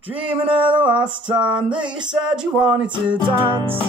Dreaming of the last time that you said you wanted to dance.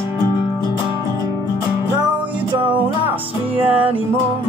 No, you don't ask me anymore.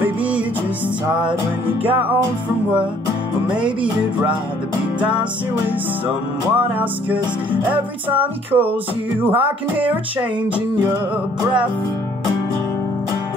Maybe you're just tired when you get home from work. Or maybe you'd rather be dancing with someone else. Cause every time he calls you, I can hear a change in your breath.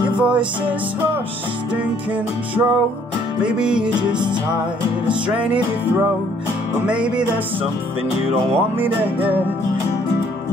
Your voice is hushed in control. Maybe you're just tired of straining your throat. Or maybe there's something you don't want me to hear.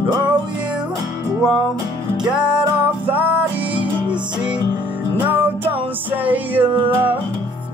Oh, you won't get off that easy. No, don't say you love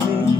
me.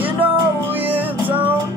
You know you don't.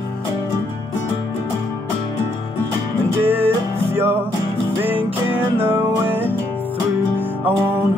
And if you're thinking the way through, I won't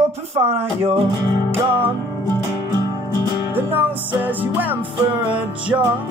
up and find out you're gone. The note says you went for a jog.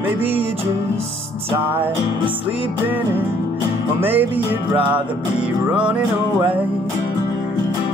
Maybe you're just tired of sleeping in, or maybe you'd rather be running away.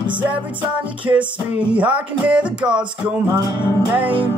Cause every time you kiss me, I can hear the gods call my name.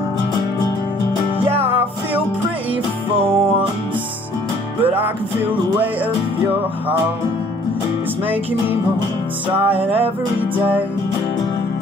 Yeah, I feel pretty for once, but I can feel the weight of your heart. It's making me more tired every day.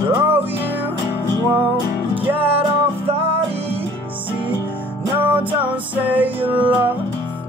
Oh, you won't get off that easy. No, don't say you love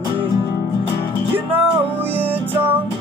me. You know you don't.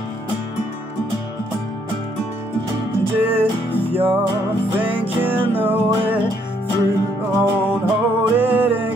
And if you're thinking the way through, won't hold it against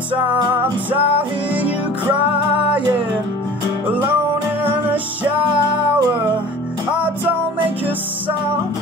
Sometimes I hear you crying alone in the shower. I don't make a sound.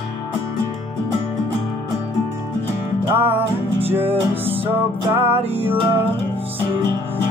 I just hope that he loves you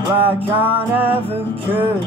like I never could.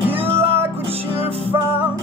You like what you found.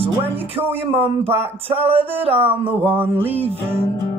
So when you call your mum back, tell her that I'm the one leaving.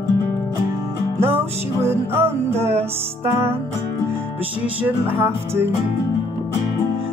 She understand, but she shouldn't have to.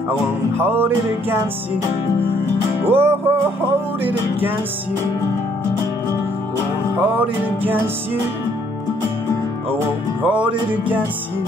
I won't hold it against you. Oh, hold it against you. Won't hold it against you. I won't hold it against you.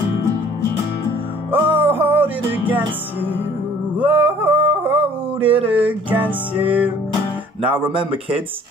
Oh, hold it against you. Oh, hold it against you. Now remember, kids,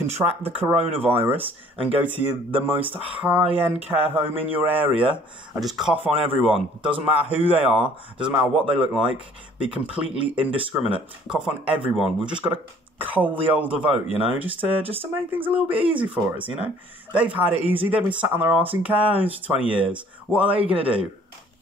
contract the coronavirus and go to the most high-end care home in your area and just cough on everyone. Doesn't matter who they are, doesn't matter what they look like, be completely indiscriminate. Cough on everyone. We've just got to cull the older vote, you know, just to just to make things a little bit easy for us, you know. They've had it easy. They've been sat on their arse in care homes for 20 years. What are they going to do?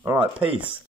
All right, peace.